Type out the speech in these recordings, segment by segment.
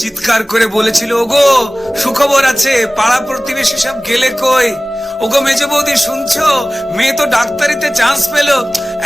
চিৎকার করে বলেছিল, ওগো, সুখবর আছে, পাড়া প্রতিবেশী সব গেলে কই? ওগো, মেজ বৌদি, শুনছো? মেয়ে তো ডাক্তারিতে চান্স পেল।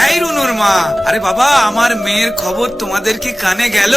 এই রুনুর মা, আরে বাবা, আমার মেয়ের খবর তোমাদের কি কানে গেল?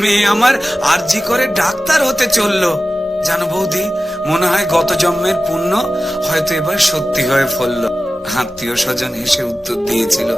মেয়ে আমার আরজি করে ডাক্তার হতে চলল। জানো বৌদি, মনে হয় গত জন্মের পুণ্য হয়তো এবার সত্যি হয়ে ফলল। আত্মীয় স্বজন হেসে উত্তর দিয়েছিল,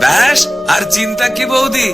ব্যাস, আর চিন্তা কি বৌদি?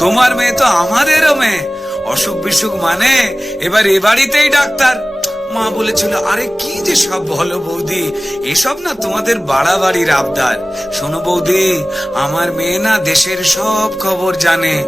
তোমার মেয়ে তো আমাদেরও মেয়ে। অসুখ বিসুখ মানে? এবার এ বাড়িতেই ডাক্তার। মা বলেছিল, আরে, কি যে সব বলো বৌদি? এসব না তোমাদের বাড়াবাড়ির আবদার। শোনো বৌদি, আমার মেয়ে না দেশের সব খবর জানে।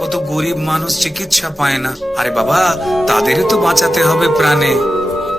কত গরিব মানুষ চিকিৎসা পায় না। আরে বাবা তাদেরও তো বাঁচাতে হবে প্রাণে।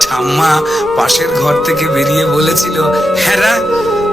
ঠাম্মা পাশের ঘর থেকে বেরিয়ে বলেছিল হ্যাঁ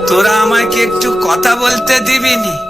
তোরা আমায় কি একটু কথা বলতে দিবিনি?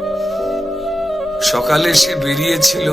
সকালে সে বেরিয়েছিল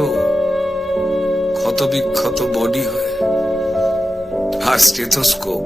ক্ষত বিক্ষত বডি হয়ে। আর স্টেথোস্কোপ।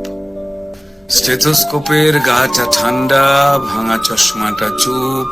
স্টেথোস্কোপের গাটা ঠান্ডা, ভাঙা চশমাটা চুপ,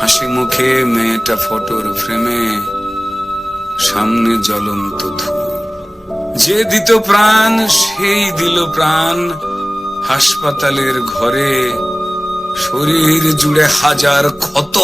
হাসি মুখে মেয়েটা ফটোর ফ্রেমে সামনে জ্বলন্ত ধূপ যে দিত প্রাণ, সেই দিল প্রাণ। হাসপাতালের ঘরে শরীর জুড়ে হাজার ক্ষত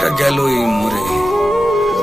মেয়েটা গেলই মরে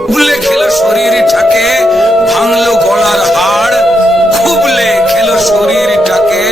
উবলে খেলো শরীরটাকে ভাঙলো গলার হাড়। খুবলে খেলো শরীরটাকে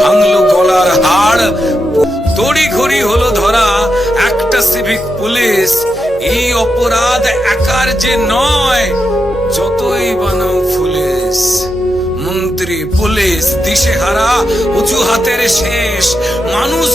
ভাঙলো গলার হাড়। তড়ি ঘড়ি হলো ধরা একটা সিভিক পুলিশ এই অপরাধ একার যে নয়, যতই বানাও পুলিশ মন্ত্রী, পুলিশ, দিশেহারা, অজুহাতের শেষ। মানুষ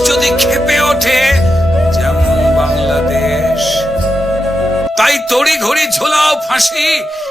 ফাঁসি,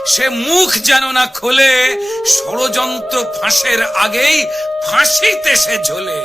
সে মুখ যেন না খোলে, ষড়যন্ত্র ফাঁসের আগেই ফাঁসিতে সে ঝোলে।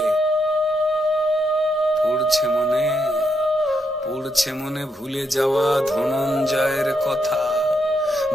পড়ছে মনে পড়ছে মনে ভুলে যাওয়া ধনঞ্জয়ের কথা।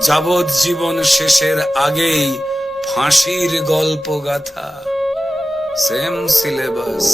যাবৎ জীবন শেষের আগেই ফাঁসির গল্প গাথা। সেম সিলেবাস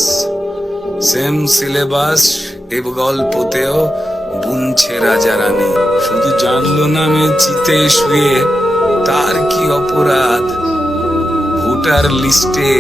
সেম সিলেবাস, এ গল্পতেও বুনছে রাজা রানী। শুধু জানলো না মে চিতে শুয়ে তার কি অপরাধ? ভোটার লিস্টে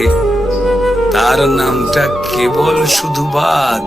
তার নামটা কেবল শুধু বাদ।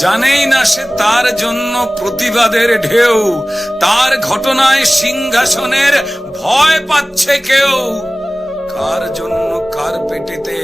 জানেই না সে তার জন্য প্রতিবাদের ঢেউ, তার ঘটনায় সিংহাসনের ভয় পাচ্ছে কেউ। কার জন্য কার পেটেতে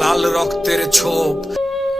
লাল রক্তের ছোপ?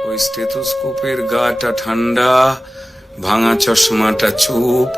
ওই স্টেথোস্কোপের গাটা ঠান্ডা, ভাঙা চশমাটা চুপ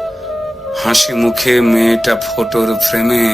হাসি মুখে মেয়েটা ফটোর ফ্রেমে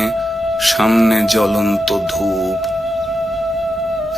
সামনে জ্বলন্ত ধূপ।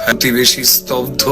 প্রতিবেশী স্তব্ধ,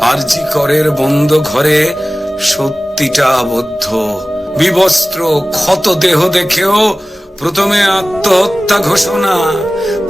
আরজি করের বন্ধ ঘরে সত্যিটা আবদ্ধ। বিবস্ত্র, ক্ষত দেহ দেখেও প্রথমে আত্মহত্যা ঘোষণা,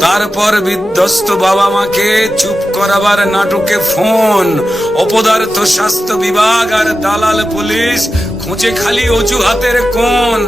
তারপর বিধ্বস্ত বাবা মাকে চুপ করাবার নাটকে ফোন, অপদার্থ স্বাস্থ্য বিভাগ আর দালাল পুলিশ খুঁজে খালি অজুহাতের কোন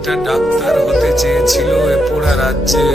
মেয়েটা ডাক্তার হতে চেয়েছিল এ পোড়া রাজ্যে।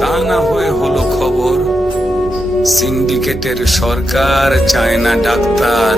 তা না হয়ে হলো খবর। সিন্ডিকেটের সরকার চায় না ডাক্তার,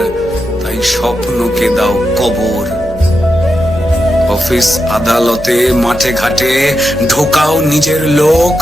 তাই স্বপ্নকে দাও কবর। অফিস আদালতে, মাঠে ঘাটে ঢোকাও নিজের লোক।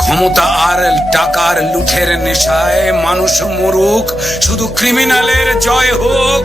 ক্ষমতা আর টাকার লুঠের নেশায় মানুষ মরুক, শুধু ক্রিমিনালের জয় হোক।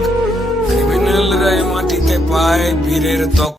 ক্রিমিনালরাই মাটিতে পায় বীরের তক